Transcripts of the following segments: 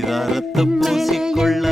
சிதாரத்தை பூசிக்கொள்ள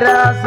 রাস